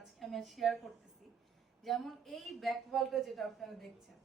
আজকে আমি শেয়ার করতেছি। যেমন এই ব্যাক ওয়ালটা যেটা আপনারা দেখছেন।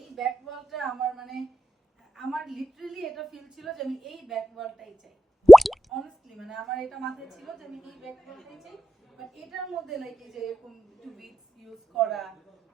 এই ব্যাক ওয়ালটা আমার মানে আমার লিটারালি এটা ফিল ছিল যে আমি এই ব্যাক ওয়ালটাই চাই। অনেস্টলি মানে আমার এটা মাথায় ছিল যে আমি এই ব্যাক ওয়ালটাই চাই। বাট এটার মধ্যে লাইক এই যে এরকম একটু বিটস ইউজ করা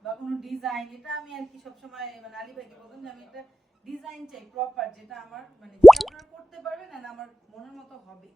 বা কোনো ডিজাইন এটা আমি আর কি সবসময় মানে আলী ভাইকে বলতাম যে আমি এটা ডিজাইন চাই প্রপার যেটা আমার মানে যেটা আপনারা করতে পারবেন আর আমার মনের মতো হবে।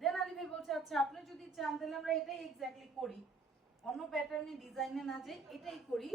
দেন আলী ভাই বলছে আচ্ছা আপনি যদি চান, তাহলে আমরা এটাই এক্স্যাক্টলি করি। অন্য প্যাটার্নে ডিজাইনে না যে এটাই করি,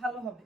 ভালো হবে।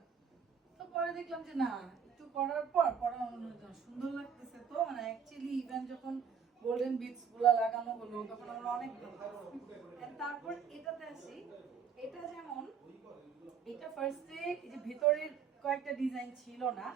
তো পরে দেখলাম যে, না, একটু করার পর, পড়া সুন্দর লাগতেছে তো। মানে অ্যাকচুয়ালি ইভেন যখন গোল্ডেন বিটসগুলা লাগানো হলো, তখন আমরা অনেক। তারপর এটাতে আসি, এটা যেমন, এটা ফার্স্টে এই যে ভিতরের কয়েকটা ডিজাইন ছিল না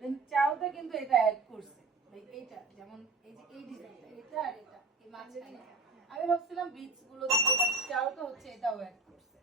দেন চাওটা কিন্তু এটা অ্যাড করছে। Like এইটা, যেমন এই যে এই ডিজাইনটা এটা আর এটা। আমি ভাবছিলাম বিটসগুলো দিতে চাওটা হচ্ছে এটাও অ্যাড করছে।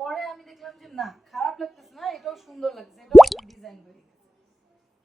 পরে আমি দেখলাম যে না খারাপ লাগতেছে না এটাও সুন্দর লাগছে এটাও একটা ডিজাইন হয়ে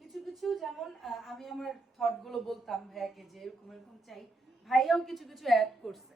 কিছু কিছু যেমন আমি আমার থটগুলো বলতাম ভাইয়াকে যে এরকম এরকম চাই। ভাইয়াও কিছু কিছু অ্যাড করছে।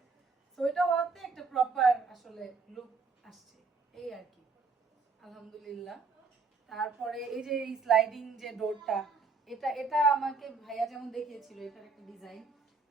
তো এটা হওয়াতে একটা প্রপার আসলে লুক আসছে। এই আর কি। আলহামদুলিল্লাহ। তারপরে এই যে এই স্লাইডিং যে ডোরটা এটা এটা আমাকে ভাইয়া যেমন দেখিয়েছিল এটার একটা ডিজাইন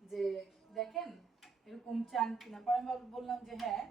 যে দেখেন এরকম চান কিনা? পরে আমি বললাম যে হ্যাঁ।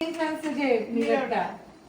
ফ্রান্সে যে মিররটা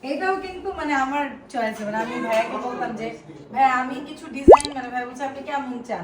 এটাও কিন্তু মানে আমার চয়েস মানে আমি ভাইয়াকে বলতাম যে, ভাইয়া, আমি কিছু ডিজাইন মানে ভাই বলছে, আপনি কেমন চান?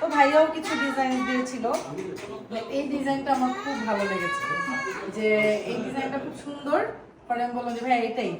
তো ভাইয়াও কিছু ডিজাইন দিয়েছিল। এই ডিজাইনটা আমার খুব ভালো লেগেছে। যে এই ডিজাইনটা খুব সুন্দর। পরে আমি বললাম যে, ভাইয়া, এটাই।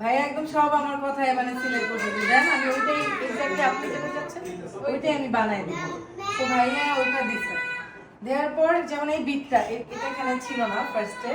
ভাইয়া একদম সব আমার কথায় মানে সিলেক্ট করে দিয়ে দেন, আমি ওইটাই এক্স্যাক্টলি আপনি যেটা চাচ্ছেন, ওইটাই আমি বানাই দিব। তো ভাইয়া ওইটা দিছে। দেওয়ার পর যেমন এই বিটটা এটা এখানে ছিল না ফার্স্টে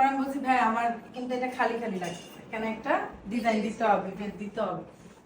পরে আমি বলছি ভাই আমার কিন্তু এটা খালি খালি লাগছে। এখানে একটা ডিজাইন দিতে হবে বেদ দিতে হবে।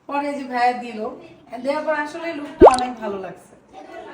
পরে যে ভাইয়া দিল দেওয়ার পর আসলে লুকটা অনেক ভালো লাগছে।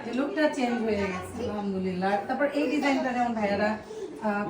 যে লুকটা চেঞ্জ হয়ে গেছে আলহামদুলিল্লাহ। তারপর এই ডিজাইনটা যেমন ভাইয়ারা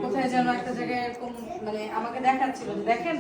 কোথায় যেন একটা জায়গায় এরকম মানে আমাকে দেখাচ্ছিল যে দেখেন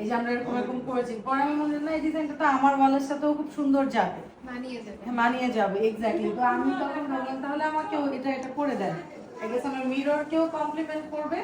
এই যে আমরা এরকম এরকম করেছি। পরে আমি মনে না এই ডিজাইনটা তো আমার ওয়ালের সাথেও খুব সুন্দর যাবে। মানিয়ে যাবে। হ্যাঁ, মানিয়ে যাবে এক্স্যাক্টলি তো আমি তখন ভাবলাম তাহলে আমাকেও এটা এটা করে দেন। আই গেস মিরর কেও কমপ্লিমেন্ট করবে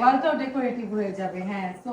ওয়ালটাও হয়ে ডেকোরেটিভ হয়ে যাবে হ্যাঁ। তো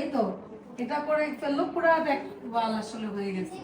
এই তো এটা করে ফেলল পুরো ব্যাক ওয়াল আসলে হয়ে গেছে।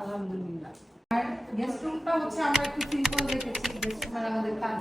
আলহামদুলিল্লাহ। আর গেস্ট রুমটা হচ্ছে আমরা একটু সিম্পল রেখেছি গেস্ট রুমের আমাদের কাজ।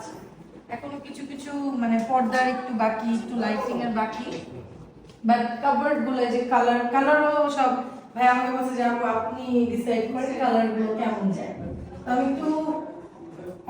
এখনও কিছু কিছু মানে পর্দার একটু বাকি একটু লাইটিং এর বাকি। বাট কাভার্ডগুলো যে কালার কালারও সব ভাই আমাকে বলছে যে আপনি ডিসাইড করে কালারগুলো কেমন যায়। তো আমি একটু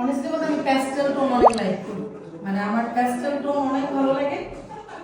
অনেস্টলি কথা আমি প্যাস্টেল টোন অনেক লাইক করি। মানে আমার প্যাস্টেল টোন অনেক ভালো লাগে।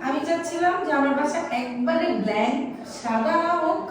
আমি চাচ্ছিলাম যে আমার বাসা একবারে ব্ল্যাঙ্ক সাদা হোক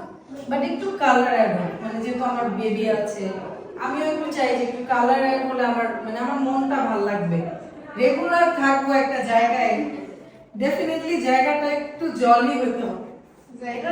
বাট একটু কালার অ্যাড হোক। মানে যেহেতু আমার বেবি আছে, আমিও একটু চাই যে একটু কালার অ্যাড হলে আমার মানে আমার মনটা ভালো লাগবে। রেগুলার থাকব একটা জায়গায়। ডেফিনেটলি জায়গাটা একটু জলই হতে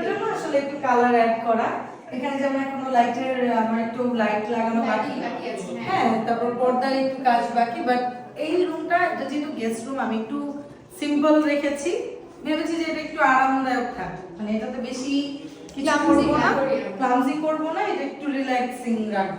জন্য আসলে একটু কালার অ্যাড করা। এখানে যেমন এখনও লাইটের আমার একটু লাইট লাগানো বাকি। হ্যাঁ। হ্যাঁ তারপর পর্দার একটু কাজ বাকি বাট এই রুমটা যেহেতু গেস্ট রুম আমি একটু সিম্পল রেখেছি। ভেবেছি যে এটা একটু আরামদায়ক থাক। মানে এটাতে বেশি কিছু করব না। ক্লামজি করব না এটা একটু রিল্যাক্সিং রাখব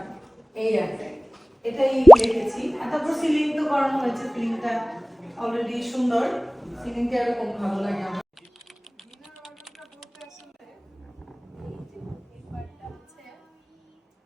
এই আর এটাই রেখেছি। আর তারপর সিলিং তো করানো হয়েছে। সিলিংটা অলরেডি সুন্দর। সিলিংটা এরকম ভালো লাগে আমার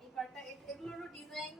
এই পার্টটা এ- এগুলোরও ডিজাইন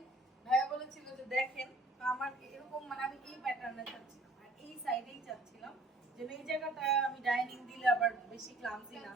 ভাইয়া বলেছিল যে দেখেন তো আমার এরকম মানে আমি এই প্যাটার্নে চাচ্ছিলাম আর এই সাইডেই চাচ্ছিলাম যে এই জায়গাটা আমি ডাইনিং দিলে আবার বেশি ক্লামজি না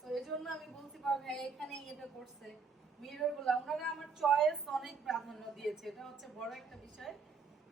তো এই জন্য আমি বলছি পারব ভাই এখানে এটা করছে। মিররগুলো ওনারা আমার চয়েস অনেক প্রাধান্য দিয়েছে। এটা হচ্ছে বড় একটা বিষয়।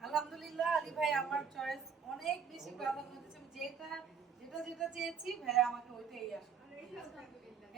আলহামদুলিল্লাহ আলী ভাই আমার চয়েস অনেক বেশি প্রাধান্য দিয়েছে। যেটা যেটা যেটা চেয়েছি ভাই আমাকে ওইটাই আসবে।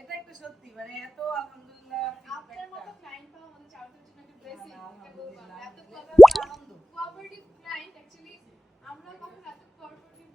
এটা একটা সত্যি মানে এত আলহামদুলিল্লাহ আপনার feedback মতো টা। ক্লায়েন্ট পাওয়া আমাদের চারজনের জন্য একটা ব্লেসিং এটা বলব আমরা। এত আলহামদুলিল্লাহ। আনন্দ। কোঅপারেটিভ ক্লায়েন্ট অ্যাকচুয়ালি আমরা কখনো এত কোঅপারেটিভ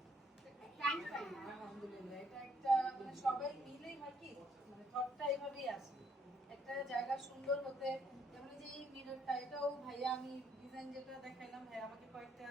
ক্লায়েন্ট পাই না আলহামদুলিল্লাহ এটা একটা মানে সবাই মিলেই হয় কি মানে থটটা এইভাবেই আসে একটা জায়গা সুন্দর হতে যেমন এই যে এই মিররটা এটাও ভাইয়া আমি ডিজাইন যেটা দেখাইলাম ভাইয়া আমাকে কয়েকটা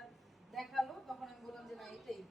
দেখাল। তখন আমি বললাম যে না এটাই।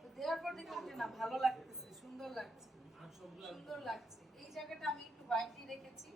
তো দেওয়ার পর দেখলাম যে না ভালো লাগতেছে সুন্দর সুন্দর লাগছে। এই জায়গাটা আমি একটু হোয়াইটই রেখেছি।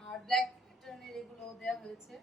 আর ব্ল্যাক প্যাটার্নের এগুলো দেওয়া হয়েছে।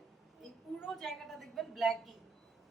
এই পুরো জায়গাটা দেখবেন ব্ল্যাকই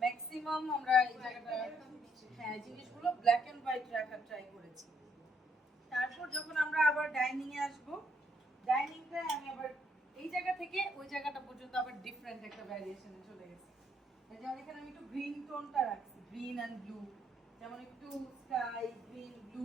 ম্যাক্সিমাম আমরা এই জায়গাটা হ্যাঁ জিনিসগুলো ব্ল্যাক এন্ড হোয়াইট রাখার ট্রাই করেছি। তারপর যখন আমরা আবার ডাইনিং এ আসব ডাইনিংটা আমি আবার থেকে ওই জায়গাটা পর্যন্ত আবার ডিফারেন্ট একটা ভ্যারিয়েশনে চলে গেছে। যেমন এখানে আমি একটু গ্রিন টোনটা রাখছি গ্রিন অ্যান্ড ব্লু যেমন একটু স্কাই গ্রিন ব্লু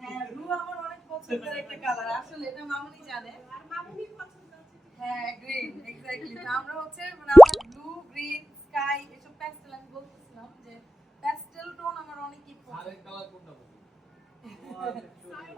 হ্যাঁ ব্লু আমার অনেক পছন্দের একটা কালার আসলে এটা মামুনি জানে। আর মামুনির পছন্দ হ্যাঁ গ্রিন এক্স্যাক্টলি আমরা হচ্ছে মানে আমার ব্লু গ্রিন স্কাই এসব প্যাস্টেল আমি বলতেছিলাম যে প্যাস্টেল টোন আমার অনেকই পছন্দ আরেক কালার কোনটা বলি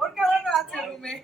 ওর কালারও আছে রুমে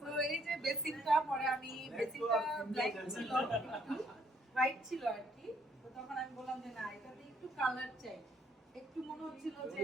তো এই যে বেসিনটা পরে আমি বেসিনটা ব্ল্যাক ছিল হোয়াইট ছিল আর কি তো তখন আমি বললাম যে না এটাতে একটু কালার চাই। একটু মনে হচ্ছিল যে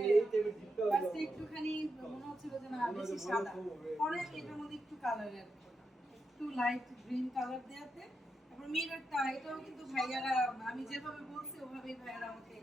ফার্স্টে একটুখানি মনে হচ্ছিল যে না বেশি সাদা। পরে এটার মধ্যে একটু কালার অ্যাড করলাম। একটু লাইট গ্রিন কালার দেওয়াতে। তারপর মিররটা এটাও কিন্তু ভাইয়ারা আমি যেভাবে বলছি ওভাবেই ভাইয়ারা আমাকে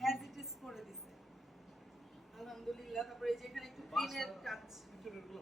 অ্যাজ ইট ইজ করে দিছে। আলহামদুলিল্লাহ তারপরে এই যে এখানে একটু গ্রিনের টাচ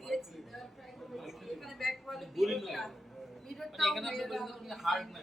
দিয়েছি। এখানে ব্যাক ওয়ালে মিররটা মানে।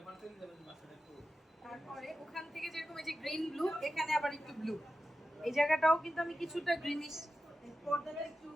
মানে তারপরে ওখান থেকে যেরকম এই যে গ্রিন ব্লু এখানে আবার একটু ব্লু এই জায়গাটাও কিন্তু আমি কিছুটা গ্রিনিশ পর্দাটা একটু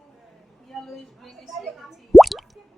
ইয়েলোইশ গ্রিনিশ রেখেছি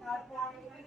তারপর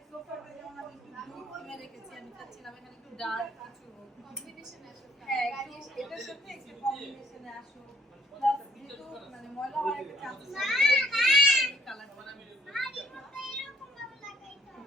সোফাটা যেমন আমি একটু ব্লু থিমে রেখেছি, আমি চাচ্ছিলাম এখানে একটু ডার্ক কিছু হ্যাঁ একটু এটার সাথে একটু কম্বিনেশনে আসুক প্লাস যেহেতু মানে ময়লা হয় একটা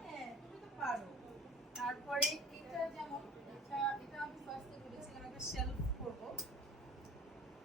হ্যাঁ পারো। তারপরে এটা যেমন এটা এটা আমি ফার্স্টে বলেছিলাম একটা শেলফ করব।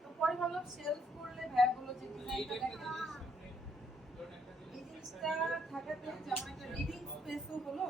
তো পরে ভাবলাম শেলফ করলে ভাইয়াগুলো যে ডিজাইনটা এই জিনিসটা থাকাতে যেমন একটা রিডিং স্পেসও হলো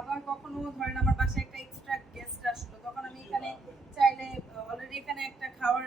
আবার কখনো ধরেন আমার বাসায় একটা এক্সট্রা গেস্ট আসলো তখন আমি এখানে চাইলে অলরেডি এখানে একটা খাওয়ার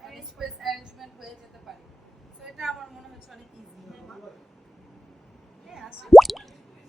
অ্যারেঞ্জমেন্ট হয়ে যেতে পারে। তো এটা আমার মনে হচ্ছে অনেক ইজি হ্যাঁ আসে।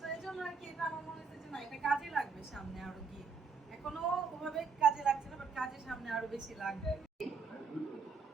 তো এই জন্য আর কি এটা আমার মনে হচ্ছে যে না এটা কাজে লাগবে সামনে আরও গিয়ে। এখনও ওভাবে কাজে লাগছে না বাট কাজে সামনে আরও বেশি লাগবে।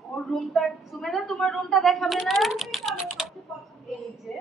ওর রুমটা সুমেনা তোমার রুমটা দেখাবে না? এই যে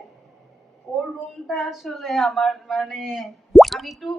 ওর রুমটা আসলে আমার মানে আমি একটু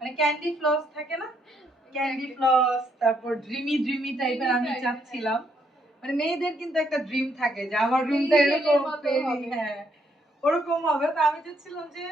মানে ক্যান্ডি ফ্লস থাকে না? ক্যান্ডি ফ্লস তারপর ড্রিমি ড্রিমি টাইপের আমি চাচ্ছিলাম। মানে মেয়েদের কিন্তু একটা ড্রিম থাকে যে আমার রুমটা এরকম। হ্যাঁ ওরকম হবে। তো আমি চাচ্ছিলাম যে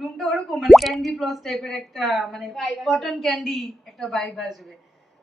রুমটা ওরকম মানে ক্যান্ডি ফ্লস টাইপের একটা মানে কটন ক্যান্ডি একটা ভাইব আসবে।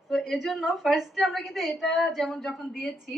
তো এজন্য ফার্স্টে আমরা কিন্তু এটা যেমন যখন দিয়েছি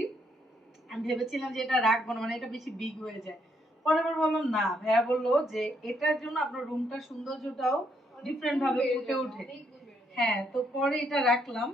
আমি ভেবেছিলাম যে এটা রাখব না মানে এটা বেশি বিগ হয়ে যায়। পরে আবার বললাম না ভাইয়া বলল যে এটার জন্য আপনার রুমটা সৌন্দর্যটাও ডিফারেন্ট ভাবে ফুটে ওঠে। হ্যাঁ তো পরে এটা রাখলাম।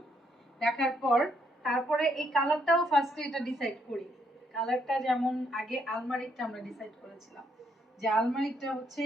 রাখার পর তারপরে এই কালারটাও ফার্স্টে এটা ডিসাইড করি। কালারটা যেমন আগে আলমারিটা আমরা ডিসাইড করেছিলাম। যে আলমারিটা হচ্ছে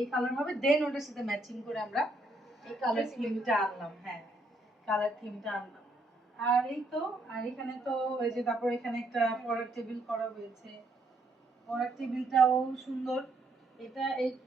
এই কালার হবে দেন ওটার সাথে ম্যাচিং করে আমরা এই কালার থিমটা আনলাম হ্যাঁ কালার থিমটা আনলাম। আর এই তো আর এখানে তো ওই যে তারপর এখানে একটা পড়ার টেবিল করা হয়েছে। পড়ার টেবিলটাও সুন্দর। এটা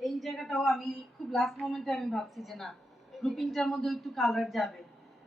এই জায়গাটাও আমি খুব লাস্ট মোমেন্টে আমি ভাবছি যে না গ্রুপিংটার মধ্যে একটু কালার যাবে।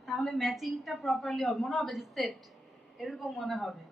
তাহলে ম্যাচিংটা প্রপারলি মনে হবে যে সেট এরকম মনে হবে।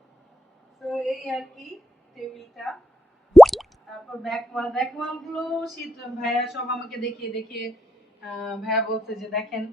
তো এই আর কি টেবিলটা। তারপর ব্যাক ওয়াল ব্যাক ওয়ালগুলো শীত ভাইয়া সব আমাকে দেখিয়ে দেখিয়ে ভাইয়া বলছে যে দেখেন,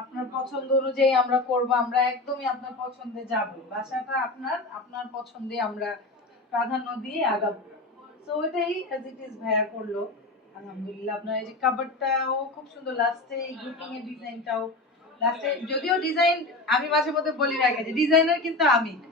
আপনার পছন্দ অনুযায়ী আমরা করব, আমরা একদমই আপনার পছন্দে যাব। বাসাটা আপনার আপনার পছন্দে আমরা প্রাধান্য দিয়ে আগাবো। তো ওইটাই অ্যাজ ইট ইজ ভাইয়া করল। আলহামদুলিল্লাহ আপনার এই যে কাবারটাও খুব সুন্দর। লাস্টে এই গ্রুপিং এর ডিজাইনটাও লাস্টে যদিও ডিজাইন আমি মাঝে মধ্যে বলি রাখি যে ডিজাইনার কিন্তু আমি।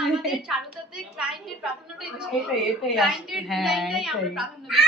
আমাদের চারুতাতে ক্লায়েন্টের প্রাধান্যটাই বেশি ক্লায়েন্টের হ্যাঁ ডিজাইনটাই আমরা প্রাধান্য দিই।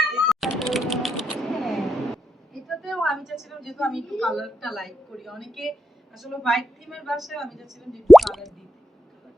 হ্যাঁ, এটাতেও আমি চাচ্ছিলাম যেহেতু আমি একটু কালারটা লাইক করি। অনেকে আসলে হোয়াইট থিমের বাসায় আমি চাচ্ছিলাম যে একটু কালার দিতে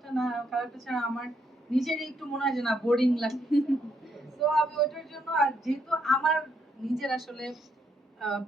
কালারটা না কালারটা ছাড়া আমার নিজেরই একটু মনে হয় যে না বোরিং লাগে। তো আমি ওইটার জন্য, আর যেহেতু আমার নিজের আসলে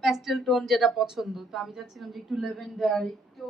প্যাস্টেল টোন যেটা পছন্দ, তো আমি চাচ্ছিলাম যে একটু লেভেন্ডার একটু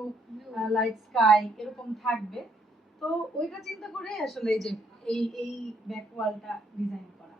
লাইট স্কাই এরকম থাকবে। তো ওইটা চিন্তা করে আসলে এই যে, এই এই ব্যাক ওয়ালটা ডিজাইন করা।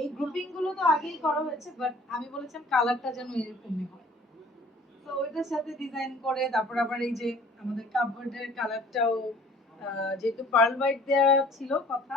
এই গ্রুপিংগুলো তো আগেই করা হয়েছে বাট আমি বলেছিলাম কালারটা যেন এরকমই হয়। তো ওইটার সাথে ডিজাইন করে, তারপর আবার এই যে আমাদের কাপবোর্ডের কালারটাও যেহেতু পার্ল হোয়াইট দেওয়া ছিল কথা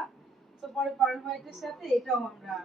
তো পরে পার্ল হোয়াইটের সাথে এটাও আমরা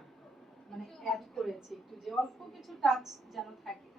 মানে অ্যাড করেছি একটু যে অল্প কিছু টাচ যেন থাকে।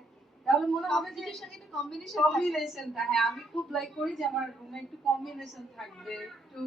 তাহলে মনে হবে যে সঙ্গে কম্বিনেশন কম্বিনেশনটা হ্যাঁ আমি খুব লাইক করি যে আমার রুমে একটু কম্বিনেশন থাকবে একটু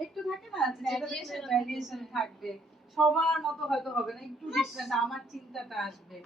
একটু থাকে না Variation ভ্যারিয়েশন থাকবে। সবার মতো হয়তো হবে না একটু ডিফারেন্ট আমার চিন্তাটা আসবে।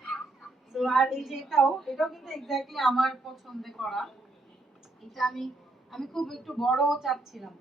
তো আর এই যে এটাও এটাও কিন্তু এক্স্যাক্টলি আমার পছন্দে করা। এটা আমি আমি খুব একটু বড় চাচ্ছিলাম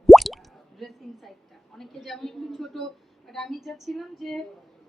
ড্রেসিং সাইডটা অনেকে যেমন একটু ছোট বাট আমি চাচ্ছিলাম যে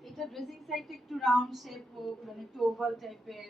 এটা ড্রেসিং সাইডটা একটু রাউন্ড শেপ হোক মানে একটু ওভাল টাইপের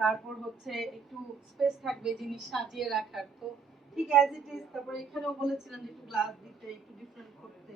তারপর হচ্ছে একটু স্পেস থাকবে জিনিস সাজিয়ে রাখার। তো ঠিক অ্যাজ ইট ইজ তারপর এখানেও বলেছিলাম যে একটু গ্লাস দিতে, একটু ডিফারেন্ট করতে।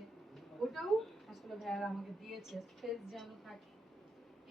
ওটাও আসলে ভাইয়ারা আমাকে দিয়েছে স্পেস যেন থাকে,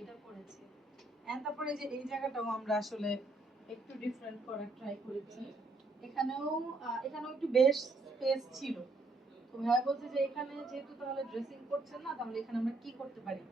এটা করেছে। এন্ড তারপরে যে এই জায়গাটাও আমরা আসলে একটু ডিফারেন্ট করার ট্রাই করেছি। এখানেও এখানেও একটু বেশ স্পেস ছিল। তো ভাইয়া বলছে যে এখানে যেহেতু তাহলে ড্রেসিং করছেন না, তাহলে এখানে আমরা কি করতে পারি?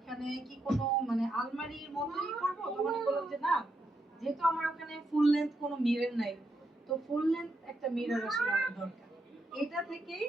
এখানে কি কোনো মানে আলমারির মতোই করব? তখন বললাম যে না, যেহেতু আমার ওখানে ফুল লেন্থ কোনো মিরর নাই, তো ফুল লেন্থ একটা মিরর আসলে আমার দরকার। এটা থেকেই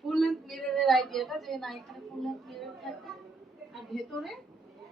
ফুল লেন্থ মিররের আইডিয়াটা যে না, এখানে ফুল লেন্থ মিরর থাকবে আর ভেতরে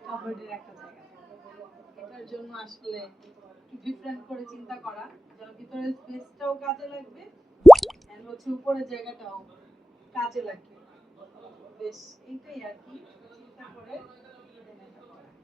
কাভার্ডের একটা জায়গা এটার জন্য আসলে ডিফারেন্ট করে চিন্তা করা। যেন ভিতরে স্পেসটাও কাজে লাগবে এন্ড হচ্ছে উপরের জায়গাটাও কাজে লাগবে। বেশ এইটাই আর কি। চিন্তা করে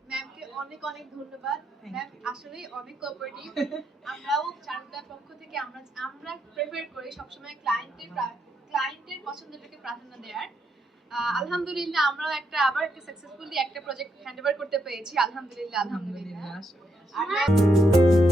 ম্যামকে অনেক অনেক ধন্যবাদ। ম্যাম. আসলে অনেক কোঅপারেটিভ আমরাও চারুকলার পক্ষ থেকে আমরা আমরা প্রেফার করি সবসময় ক্লায়েন্টের ক্লায়েন্টের পছন্দটাকে প্রাধান্য দেওয়ার। আলহামদুলিল্লাহ আমরাও একটা আবার একটা সাকসেসফুলি একটা প্রজেক্ট হ্যান্ড করতে পেরেছি। আলহামদুলিল্লাহ আলহামদুলিল্লাহ। 好的